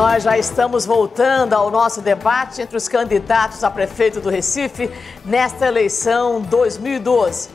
Nós já estamos voltando ao nosso debate entre os candidatos a prefeito do Recife nesta eleição 2012.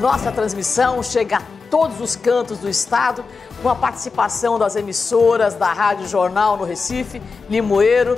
Nossa transmissão chega a todos os cantos do estado, com a participação das emissoras da Rádio Jornal no Recife, Limoeiro,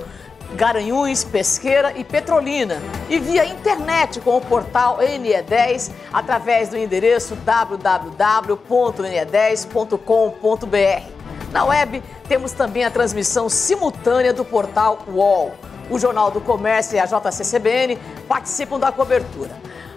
Garanhuns, Pesqueira e Petrolina. E via internet com o portal NE10 através do endereço www.ne10.com.br. Na web, temos também a transmissão simultânea do portal UOL. O Jornal do Comércio e a JCCBN participam da cobertura.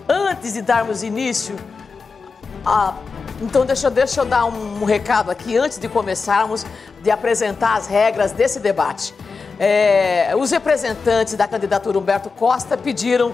Antes de darmos início a então, deixa, deixa eu dar um, recado aqui antes de começarmos de apresentar as regras desse debate. É, os representantes da candidatura Humberto Costa pediram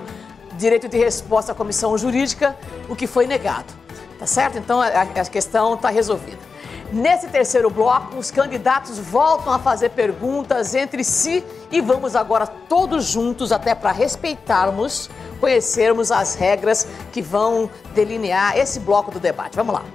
direito de resposta à comissão jurídica, o que foi negado. Tá certo? Então, a, a questão está resolvida. Nesse terceiro bloco, os candidatos voltam a fazer perguntas entre si e vamos agora todos juntos, até para respeitarmos, conhecermos as regras que vão delinear esse bloco do debate. Vamos lá.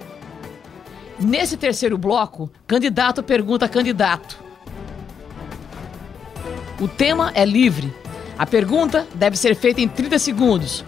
Nesse terceiro bloco, candidato pergunta candidato. O tema é livre. A pergunta deve ser feita em 30 segundos.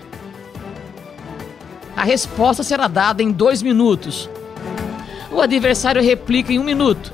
A resposta será dada em dois minutos o adversário replica em um minuto.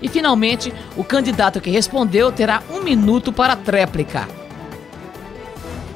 E finalmente, o candidato que respondeu terá um minuto para a tréplica.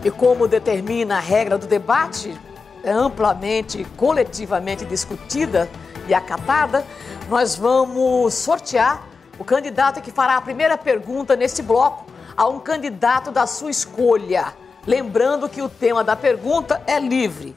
E como determina a regra do debate, é amplamente, coletivamente discutida e acatada, nós vamos sortear o candidato que fará a primeira pergunta neste bloco a um candidato da sua escolha. Lembrando que o tema da pergunta é livre.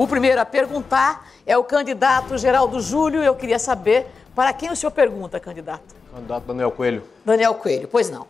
O primeiro a perguntar é o candidato Geraldo Júlio. Eu queria saber para quem o senhor pergunta, candidato? Candidato Daniel Coelho. Daniel Coelho, pois não.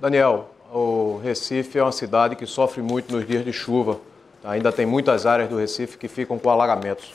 Daniel, o Recife é uma cidade que sofre muito nos dias de chuva. Ainda tem muitas áreas do Recife que ficam com alagamentos.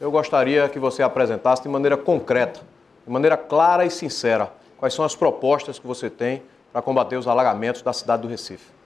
Eu gostaria que você apresentasse de maneira concreta, de maneira clara e sincera, quais são as propostas que você tem para combater os alagamentos da cidade do Recife.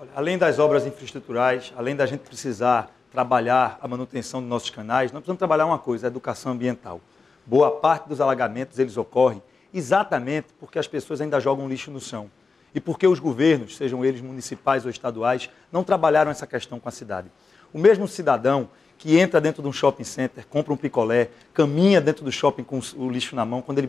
Olha, além das obras infraestruturais, além da gente precisar trabalhar a manutenção dos nossos canais, nós precisamos trabalhar uma coisa, a educação ambiental. Boa parte dos alagamentos eles ocorrem exatamente porque as pessoas ainda jogam lixo no chão e porque os governos, sejam eles municipais ou estaduais, não trabalharam essa questão com a cidade. O mesmo cidadão que entra dentro de um shopping center, compra um picolé, caminha dentro do shopping com o lixo na mão, quando ele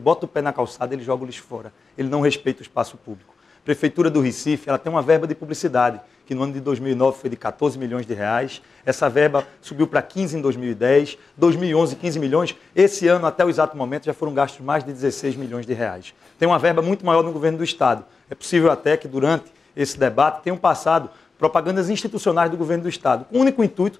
bota o pé na calçada, ele joga o lixo fora. Ele não respeita o espaço público. Prefeitura do Recife, ela tem uma verba de publicidade, que no ano de 2009 foi de 14 milhões de reais. Essa verba subiu para 15 em 2010, 2011 15 milhões. Esse ano, até o exato momento, já foram gastos mais de 16 milhões de reais. Tem uma verba muito maior no governo do Estado. É possível até que durante esse debate tenham passado propagandas institucionais do governo do Estado, com o único intuito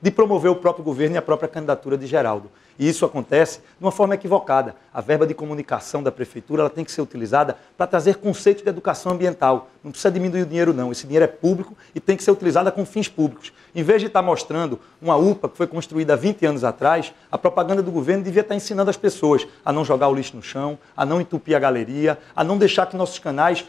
de promover o próprio governo e a própria candidatura de Geraldo. E isso acontece de uma forma equivocada. A verba de comunicação da prefeitura ela tem que ser utilizada para trazer conceitos de educação ambiental. Não precisa diminuir o dinheiro, não. Esse dinheiro é público e tem que ser utilizado com fins públicos. Em vez de estar mostrando uma UPA que foi construída há 20 anos atrás, a propaganda do governo devia estar ensinando as pessoas a não jogar o lixo no chão, a não entupir a galeria, a não deixar que nossos canais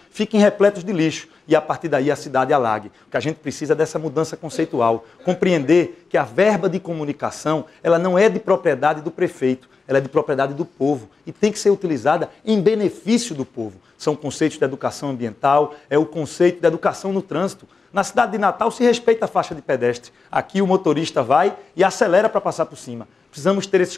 fiquem repletos de lixo e a partir daí a cidade alague. O que a gente precisa é dessa mudança conceitual, compreender que a verba de comunicação, ela não é de propriedade do prefeito, ela é de propriedade do povo e tem que ser utilizada em benefício do povo. São conceitos de educação ambiental, é o conceito de educação no trânsito. Na cidade de Natal se respeita a faixa de pedestre. Aqui o motorista vai e acelera para passar por cima. Precisamos ter esses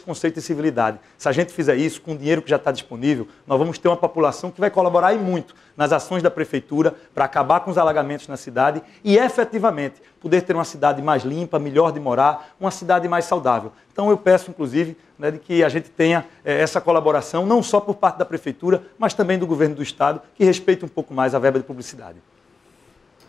conceitos de civilidade. Se a gente fizer isso com o dinheiro que já está disponível, nós vamos ter uma população que vai colaborar e muito nas ações da prefeitura para acabar com os alagamentos na cidade e efetivamente poder ter uma cidade mais limpa, melhor de morar, uma cidade mais saudável. Então eu peço, inclusive, né, de que a gente tenha é, essa colaboração, não só por parte da prefeitura, mas também do governo do estado, que respeite um pouco mais a verba de publicidade.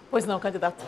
Pois não, candidato.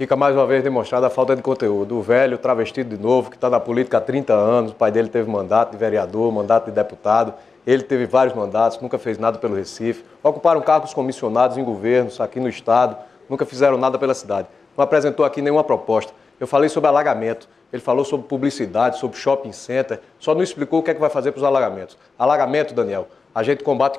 Fica mais uma vez demonstrada a falta de conteúdo. O velho travestido de novo, que está na política há 30 anos, o pai dele teve mandato de vereador, mandato de deputado, ele teve vários mandatos, nunca fez nada pelo Recife, ocuparam cargos comissionados em governos aqui no Estado, nunca fizeram nada pela cidade. Não apresentou aqui nenhuma proposta. Eu falei sobre alagamento, ele falou sobre publicidade, sobre shopping center, só não explicou o que é que vai fazer para os alagamentos. Alagamento, Daniel, a gente combate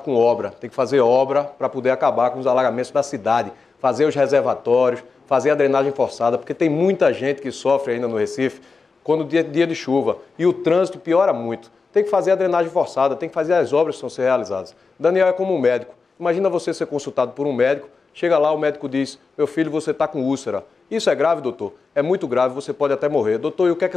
com obra, tem que fazer obra para poder acabar com os alagamentos da cidade, fazer os reservatórios, fazer a drenagem forçada, porque tem muita gente que sofre ainda no Recife quando dia, dia de chuva. E o trânsito piora muito. tem que fazer a drenagem forçada, tem que fazer as obras que estão ser realizadas. Daniel é como um médico. Imagina você ser consultado por um médico, chega lá, o médico diz: Meu filho, você está com úlcera. Isso é grave, doutor? É muito grave, você pode até morrer. Doutor, e o que é que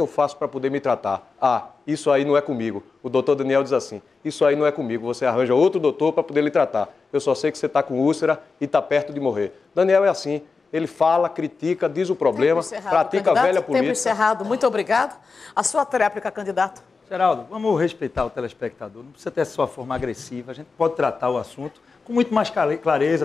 eu faço para poder me tratar? Ah, isso aí não é comigo. O doutor Daniel diz assim: Isso aí não é comigo. Você arranja outro doutor para poder lhe tratar. Eu só sei que você está com úlcera e está perto de morrer. Daniel é assim. Ele fala, critica, diz o problema, pratica candidato. a velha política. Tempo encerrado. Muito obrigado. A sua tréplica, candidato. Geraldo, vamos respeitar o telespectador. Não precisa ter sua forma agressiva. A gente pode tratar o assunto com muito mais clareza,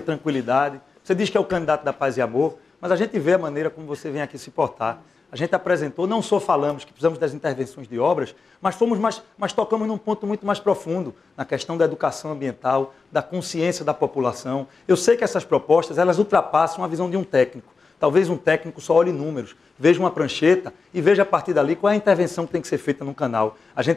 tranquilidade. Você diz que é o candidato da paz e amor mas a gente vê a maneira como você vem aqui se portar. A gente apresentou, não só falamos que precisamos das intervenções de obras, mas fomos mais, mas tocamos num ponto muito mais profundo, na questão da educação ambiental, da consciência da população. Eu sei que essas propostas, elas ultrapassam a visão de um técnico. Talvez um técnico só olhe números, veja uma prancheta e veja a partir dali qual é a intervenção que tem que ser feita no canal. A gente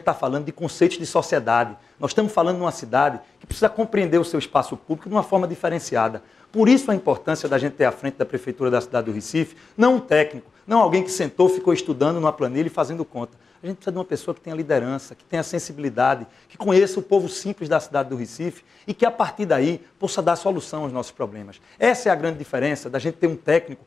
está falando de conceitos de sociedade. Nós estamos falando de uma cidade que precisa compreender o seu espaço público de uma forma diferenciada. Por isso a importância da gente ter à frente da Prefeitura da cidade do Recife, não um técnico, não alguém que sentou, ficou estudando numa planilha e fazendo conta. A gente precisa de uma pessoa que tenha liderança, que tenha sensibilidade, que conheça o povo simples da cidade do Recife e que, a partir daí, possa dar solução aos nossos problemas. Essa é a grande diferença da gente ter um técnico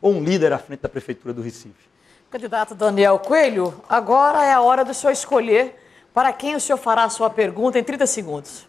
ou um líder à frente da Prefeitura do Recife. Candidato Daniel Coelho, agora é a hora do senhor escolher para quem o senhor fará a sua pergunta em 30 segundos.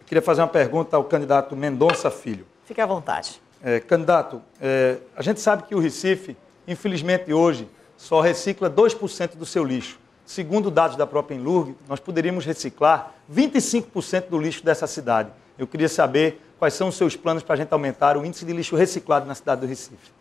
Eu queria fazer uma pergunta ao candidato Mendonça Filho. Fique à vontade. É, candidato, é, a gente sabe que o Recife, infelizmente hoje, só recicla 2% do seu lixo. Segundo dados da própria Enlurg, nós poderíamos reciclar 25% do lixo dessa cidade. Eu queria saber quais são os seus planos para a gente aumentar o índice de lixo reciclado na cidade do Recife.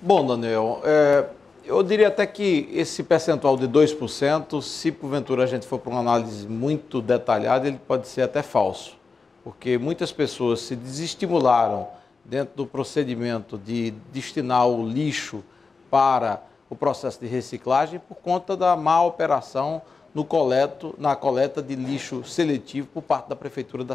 Bom, Daniel, é, eu diria até que esse percentual de 2%, se porventura a gente for para uma análise muito detalhada, ele pode ser até falso porque muitas pessoas se desestimularam dentro do procedimento de destinar o lixo para o processo de reciclagem por conta da má operação no coleto, na coleta de lixo seletivo por parte da Prefeitura da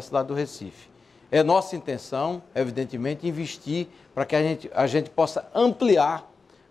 cidade do Recife. É nossa intenção, evidentemente, investir para que a gente, a gente possa ampliar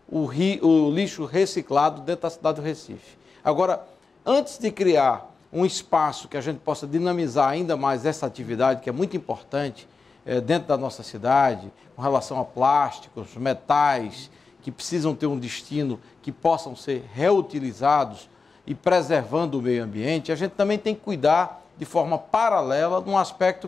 o, ri, o lixo reciclado dentro da cidade do Recife. Agora, antes de criar um espaço que a gente possa dinamizar ainda mais essa atividade, que é muito importante é, dentro da nossa cidade, com relação a plásticos, metais, que precisam ter um destino que possam ser reutilizados e preservando o meio ambiente, a gente também tem que cuidar de forma paralela de um aspecto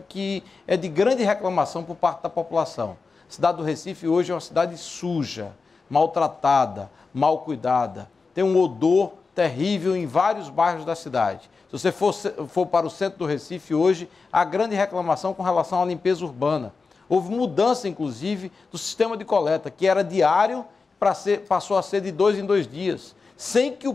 que é de grande reclamação por parte da população. A cidade do Recife hoje é uma cidade suja, maltratada, mal cuidada, tem um odor terrível em vários bairros da cidade. Se você for, for para o centro do Recife hoje, há grande reclamação com relação à limpeza urbana. Houve mudança, inclusive, do sistema de coleta, que era diário, ser, passou a ser de dois em dois dias, sem que o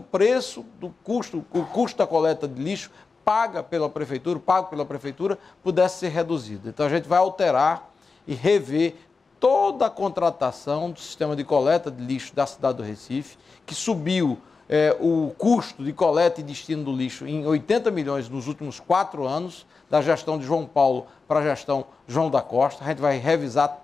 preço do custo, o custo da coleta de lixo paga pela prefeitura, pago pela prefeitura, pudesse ser reduzido. Então a gente vai alterar e rever toda a contratação do sistema de coleta de lixo da cidade do Recife, que subiu é, o custo de coleta e destino do lixo em 80 milhões nos últimos quatro anos, da gestão de João Paulo para a gestão João da Costa. A gente vai revisar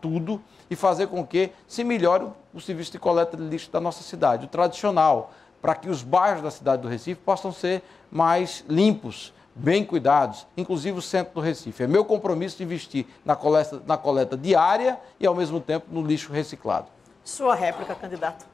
tudo e fazer com que se melhore o serviço de coleta de lixo da nossa cidade, o tradicional, para que os bairros da cidade do Recife possam ser mais limpos, bem cuidados, inclusive o centro do Recife. É meu compromisso investir na coleta, na coleta diária e, ao mesmo tempo, no lixo reciclado. Sua réplica, candidato.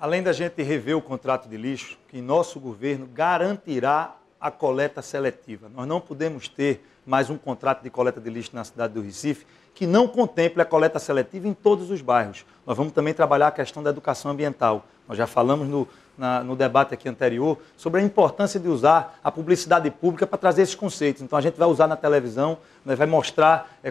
Além da gente rever o contrato de lixo, que nosso governo garantirá a coleta seletiva. Nós não podemos ter mais um contrato de coleta de lixo na cidade do Recife que não contemple a coleta seletiva em todos os bairros. Nós vamos também trabalhar a questão da educação ambiental. Nós já falamos no, na, no debate aqui anterior sobre a importância de usar a publicidade pública para trazer esses conceitos. Então a gente vai usar na televisão, né, vai mostrar é,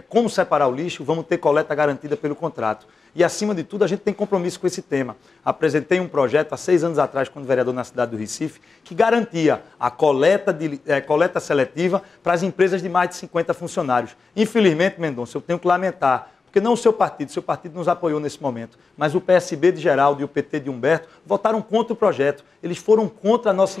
como separar o lixo, vamos ter coleta garantida pelo contrato. E, acima de tudo, a gente tem compromisso com esse tema. Apresentei um projeto há seis anos atrás, quando vereador na cidade do Recife, que garantia a coleta, de, é, coleta seletiva para as empresas de mais de 50 funcionários. Infelizmente, Mendonça, eu tenho que lamentar porque não o seu partido, seu partido nos apoiou nesse momento, mas o PSB de Geraldo e o PT de Humberto votaram contra o projeto. Eles foram contra a nossa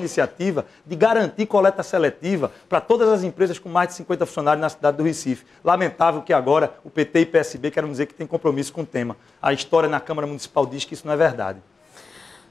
iniciativa de garantir coleta seletiva para todas as empresas com mais de 50 funcionários na cidade do Recife. Lamentável que agora o PT e PSB querem dizer que tem compromisso com o tema. A história na Câmara Municipal diz que isso não é verdade.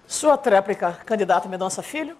Sua tréplica, candidato Mendonça Filho?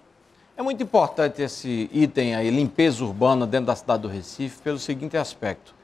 É muito importante esse item aí, limpeza urbana dentro da cidade do Recife, pelo seguinte aspecto.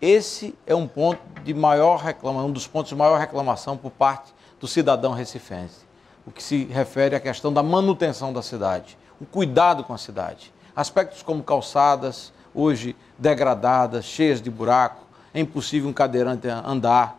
Esse é um ponto de maior reclamação, um dos pontos de maior reclamação por parte do cidadão recifense. O que se refere à questão da manutenção da cidade, o cuidado com a cidade. Aspectos como calçadas, hoje degradadas, cheias de buraco, é impossível um cadeirante andar,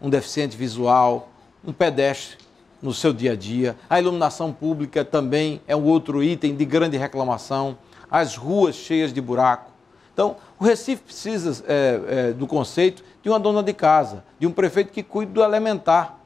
um deficiente visual, um pedestre no seu dia a dia. A iluminação pública também é um outro item de grande reclamação. As ruas cheias de buraco. Então, o Recife precisa é, é, do conceito de uma dona de casa, de um prefeito que cuide do elementar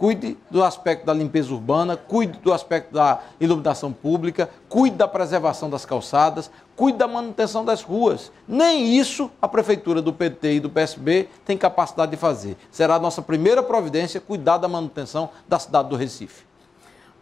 cuide do aspecto da limpeza urbana, cuide do aspecto da iluminação pública, cuide da preservação das calçadas, cuide da manutenção das ruas. Nem isso a prefeitura do PT e do PSB tem capacidade de fazer. Será a nossa primeira providência cuidar da manutenção da cidade do Recife.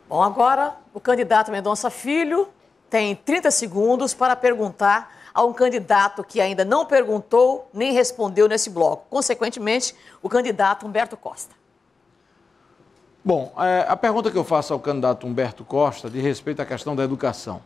Bom, agora o candidato Mendonça Filho tem 30 segundos para perguntar a um candidato que ainda não perguntou nem respondeu nesse bloco. Consequentemente, o candidato Humberto Costa. Bom, é, a pergunta que eu faço ao candidato Humberto Costa diz respeito à questão da educação.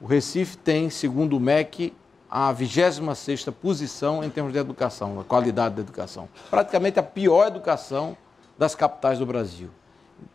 O Recife tem, segundo o MEC, a 26ª posição em termos de educação, a qualidade da educação. Praticamente a pior educação das capitais do Brasil.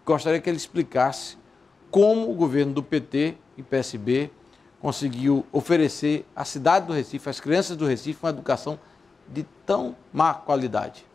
Gostaria que ele explicasse como o governo do PT e PSB conseguiu oferecer à cidade do Recife, às crianças do Recife, uma educação de tão má qualidade.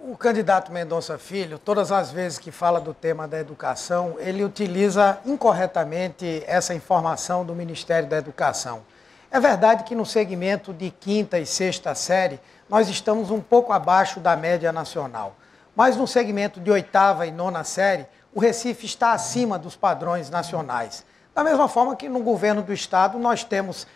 O candidato Mendonça Filho, todas as vezes que fala do tema da educação, ele utiliza incorretamente essa informação do Ministério da Educação. É verdade que no segmento de quinta e sexta série, nós estamos um pouco abaixo da média nacional. Mas no segmento de oitava e nona série, o Recife está acima dos padrões nacionais. Da mesma forma que no governo do estado, nós temos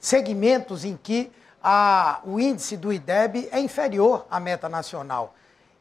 segmentos em que a, o índice do IDEB é inferior à meta nacional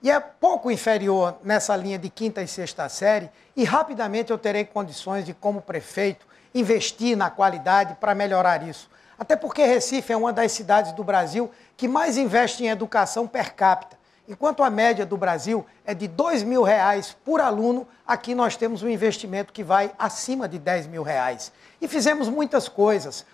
e é pouco inferior nessa linha de quinta e sexta série, e rapidamente eu terei condições de, como prefeito, investir na qualidade para melhorar isso. Até porque Recife é uma das cidades do Brasil que mais investe em educação per capita. Enquanto a média do Brasil é de R$ reais por aluno, aqui nós temos um investimento que vai acima de 10 mil reais. E fizemos muitas coisas,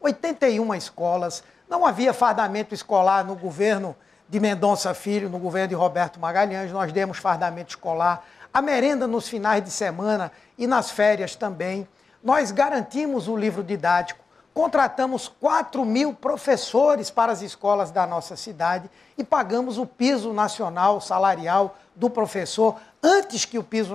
81 escolas, não havia fardamento escolar no governo de Mendonça Filho, no governo de Roberto Magalhães, nós demos fardamento escolar, a merenda nos finais de semana e nas férias também. Nós garantimos o livro didático, contratamos 4 mil professores para as escolas da nossa cidade e pagamos o piso nacional salarial do professor antes que o piso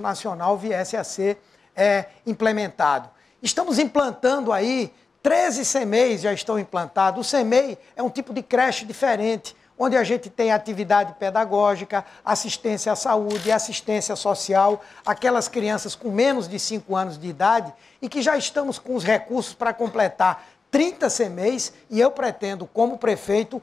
nacional viesse a ser é, implementado. Estamos implantando aí 13 CMEIs já estão implantados. O CMEI é um tipo de creche diferente onde a gente tem atividade pedagógica, assistência à saúde, assistência social, aquelas crianças com menos de 5 anos de idade e que já estamos com os recursos para completar 30 CMEs e eu pretendo, como prefeito,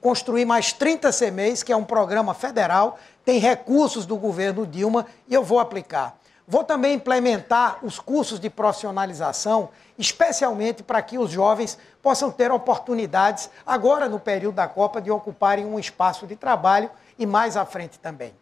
construir mais 30 CMEs, que é um programa federal, tem recursos do governo Dilma e eu vou aplicar. Vou também implementar os cursos de profissionalização, especialmente para que os jovens possam ter oportunidades, agora no período da Copa, de ocuparem um espaço de trabalho e mais à frente também.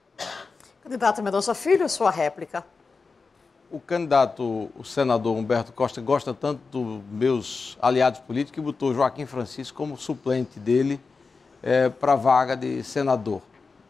Candidato Mendonça Filho, sua réplica. O candidato, o senador Humberto Costa, gosta tanto dos meus aliados políticos que botou Joaquim Francisco como suplente dele é, para a vaga de senador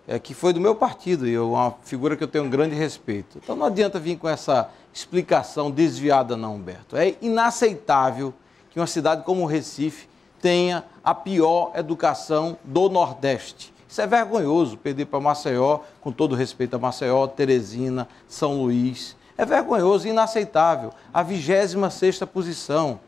é, que foi do meu partido e uma figura que eu tenho um grande respeito. Então não adianta vir com essa explicação desviada, não, Humberto. É inaceitável que uma cidade como Recife tenha a pior educação do Nordeste. Isso é vergonhoso perder para Maceió, com todo respeito a Maceió, Teresina, São Luís. É vergonhoso e inaceitável. A 26 sexta posição.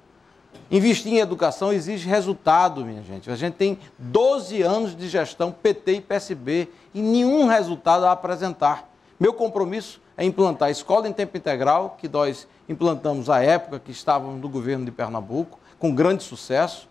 Investir em educação exige resultado, minha gente. A gente tem 12 anos de gestão PT e PSB e nenhum resultado a apresentar. Meu compromisso é implantar a escola em tempo integral, que nós implantamos à época que estávamos no governo de Pernambuco, com grande sucesso.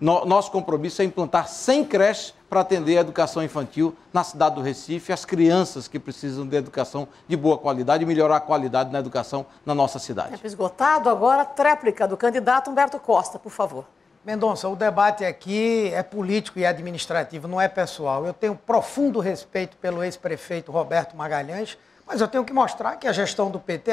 Nosso compromisso é implantar 100 creches para atender a educação infantil na cidade do Recife, as crianças que precisam de educação de boa qualidade e melhorar a qualidade na educação na nossa cidade. Tempo esgotado, agora tréplica do candidato Humberto Costa, por favor. Mendonça, o debate aqui é político e administrativo, não é pessoal. Eu tenho profundo respeito pelo ex-prefeito Roberto Magalhães, Mas eu tenho que mostrar que a gestão do PT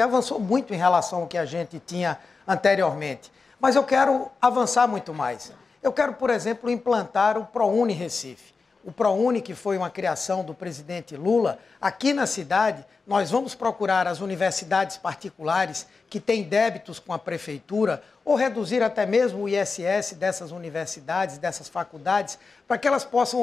avançou muito em relação ao que a gente tinha anteriormente. Mas eu quero avançar muito mais. Eu quero, por exemplo, implantar o ProUni Recife. O ProUni, que foi uma criação do presidente Lula, aqui na cidade, nós vamos procurar as universidades particulares que têm débitos com a prefeitura ou reduzir até mesmo o ISS dessas universidades, dessas faculdades, para que elas possam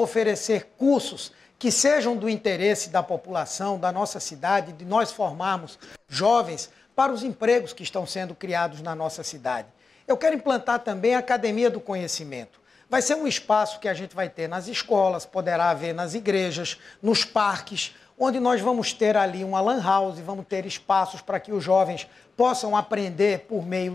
oferecer cursos que sejam do interesse da população, da nossa cidade, de nós formarmos jovens para os empregos que estão sendo criados na nossa cidade. Eu quero implantar também a Academia do Conhecimento. Vai ser um espaço que a gente vai ter nas escolas, poderá haver nas igrejas, nos parques, onde nós vamos ter ali uma lan house, vamos ter espaços para que os jovens possam aprender por meio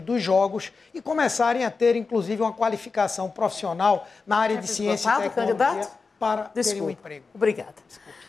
dos jogos e começarem a ter, inclusive, uma qualificação profissional na área de ciência e tecnologia candidato? para Desculpa. terem um emprego. Obrigada.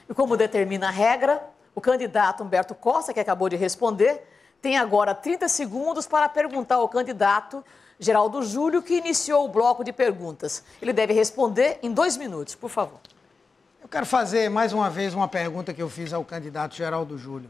E como determina a regra, o candidato Humberto Costa, que acabou de responder, tem agora 30 segundos para perguntar ao candidato Geraldo Júlio, que iniciou o bloco de perguntas. Ele deve responder em dois minutos, por favor. Eu quero fazer mais uma vez uma pergunta que eu fiz ao candidato Geraldo Júlio.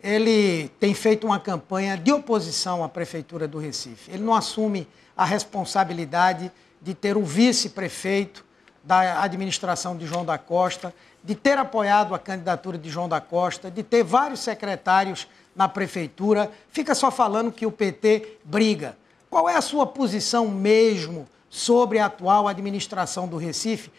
Ele tem feito uma campanha de oposição à Prefeitura do Recife. Ele não assume a responsabilidade de ter um vice-prefeito da administração de João da Costa, de ter apoiado a candidatura de João da Costa, de ter vários secretários na prefeitura. Fica só falando que o PT briga. Qual é a sua posição mesmo sobre a atual administração do Recife,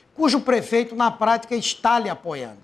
cujo prefeito, na prática, está lhe apoiando?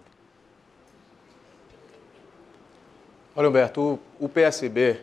Olha, Humberto, o PSB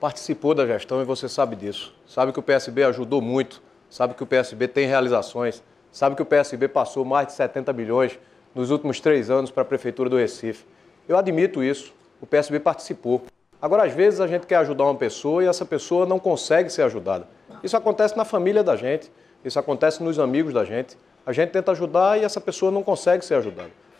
participou da gestão e você sabe disso. Sabe que o PSB ajudou muito, sabe que o PSB tem realizações, sabe que o PSB passou mais de 70 bilhões nos últimos três anos para a Prefeitura do Recife. Eu admito isso, o PSB participou. Agora, às vezes, a gente quer ajudar uma pessoa e essa pessoa não consegue ser ajudada. Isso acontece na família da gente, isso acontece nos amigos da gente. A gente tenta ajudar e essa pessoa não consegue ser ajudada.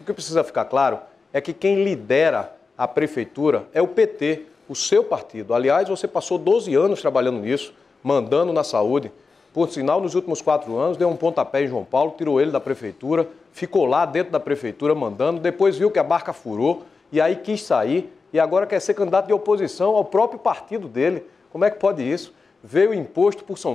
O que precisa ficar claro é que quem lidera a prefeitura é o PT, o seu partido. Aliás, você passou 12 anos trabalhando nisso, mandando na saúde. Por sinal, nos últimos quatro anos, deu um pontapé em João Paulo, tirou ele da prefeitura, ficou lá dentro da prefeitura mandando, depois viu que a barca furou e aí quis sair e agora quer ser candidato de oposição ao próprio partido dele. Como é que pode isso? Veio imposto por São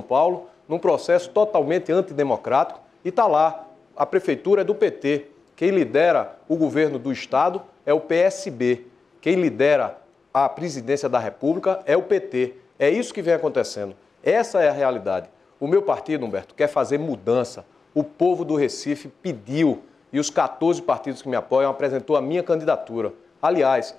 Paulo num processo totalmente antidemocrático e está lá. A prefeitura é do PT. Quem lidera o governo do Estado é o PSB. Quem lidera a presidência da República é o PT. É isso que vem acontecendo. Essa é a realidade. O meu partido, Humberto, quer fazer mudança. O povo do Recife pediu e os 14 partidos que me apoiam apresentou a minha candidatura. Aliás,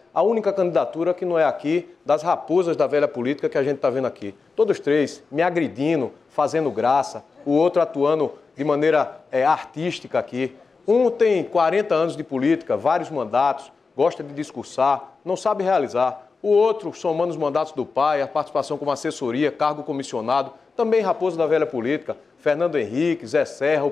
a única candidatura que não é aqui das raposas da velha política que a gente está vendo aqui. Todos três me agredindo, fazendo graça, o outro atuando de maneira é, artística aqui. Um tem 40 anos de política, vários mandatos, gosta de discursar, não sabe realizar. O outro, somando os mandatos do pai, a participação como assessoria, cargo comissionado, também raposa da velha política, Fernando Henrique, Zé Serra, o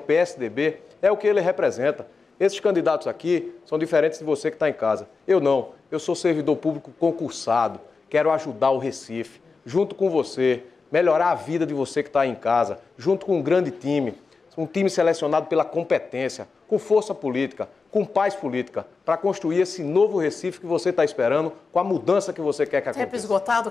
PSDB, é o que ele representa. Esses candidatos aqui são diferentes de você que está em casa. Eu não. Eu sou servidor público concursado. Quero ajudar o Recife, junto com você, melhorar a vida de você que está em casa, junto com um grande time, um time selecionado pela competência, com força política, com paz política, para construir esse novo Recife que você está esperando, com a mudança que você quer que aconteça. Tempo esgotado,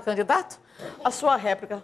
candidato? A sua réplica,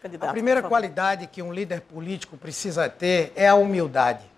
candidato. A primeira qualidade que um líder político precisa ter é a humildade.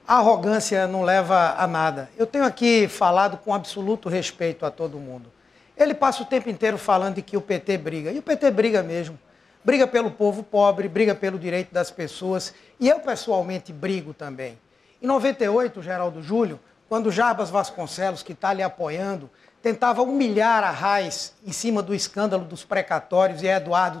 A arrogância não leva a nada. Eu tenho aqui falado com absoluto respeito a todo mundo. Ele passa o tempo inteiro falando de que o PT briga. E o PT briga mesmo. Briga pelo povo pobre, briga pelo direito das pessoas. E eu, pessoalmente, brigo também. Em 98, Geraldo Júlio, quando Jarbas Vasconcelos, que está lhe apoiando, tentava humilhar a Raiz em cima do escândalo dos precatórios e Eduardo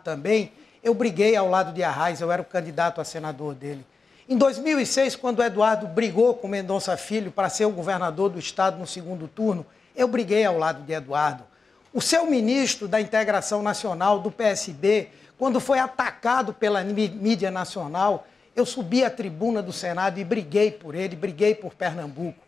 também, eu briguei ao lado de Arraes, eu era o candidato a senador dele. Em 2006, quando o Eduardo brigou com Mendonça Filho para ser o governador do estado no segundo turno, eu briguei ao lado de Eduardo. O seu ministro da Integração Nacional do PSB, quando foi atacado pela mídia nacional, eu subi à tribuna do Senado e briguei por ele, briguei por Pernambuco.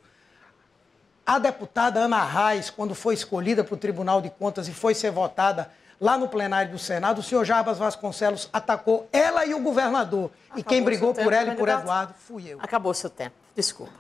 A deputada Ana Reis, quando foi escolhida para o Tribunal de Contas e foi ser votada lá no plenário do Senado, o senhor Jarbas Vasconcelos atacou ela e o governador. Acabou e quem brigou por ela e por Eduardo fui eu. Acabou seu tempo. Desculpa.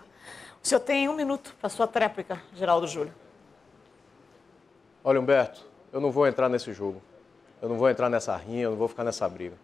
O senhor tem um minuto para sua tréplica, Geraldo Júlio. Olha, Humberto, eu não vou entrar nesse jogo. Eu não vou entrar nessa rinha, eu não vou ficar nessa briga.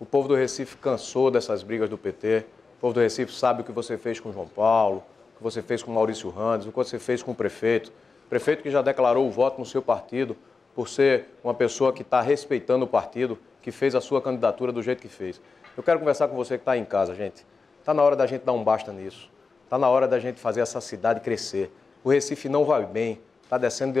O povo do Recife cansou dessas brigas do PT. O povo do Recife sabe o que você fez com o João Paulo, o que você fez com o Maurício Randes, o que você fez com o prefeito. O prefeito que já declarou o voto no seu partido por ser uma pessoa que está respeitando o partido, que fez a sua candidatura do jeito que fez. Eu quero conversar com você que está em casa, gente. Está na hora da gente dar um basta nisso. Está na hora da gente fazer essa cidade crescer. O Recife não vai bem, está descendo de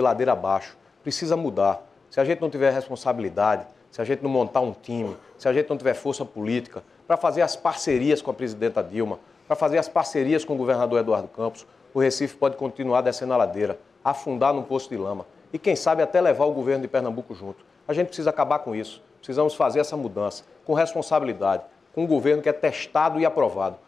ladeira abaixo precisa mudar. Se a gente não tiver responsabilidade, se a gente não montar um time, se a gente não tiver força política para fazer as parcerias com a presidenta Dilma, para fazer as parcerias com o governador Eduardo Campos, o Recife pode continuar descendo a ladeira, afundar num poço de lama e, quem sabe, até levar o governo de Pernambuco junto. A gente precisa acabar com isso. Precisamos fazer essa mudança com responsabilidade, com um governo que é testado e aprovado,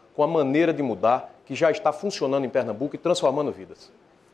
com a maneira de mudar que já está funcionando em Pernambuco e transformando vidas.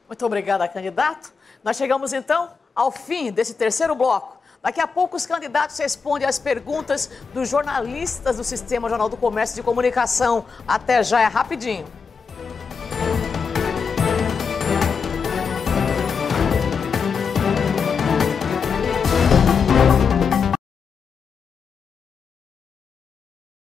Muito obrigada, candidato. Nós chegamos então ao fim desse terceiro bloco. Daqui a pouco os candidatos respondem às perguntas dos jornalistas do Sistema Jornal do Comércio de Comunicação. Até já, é rapidinho.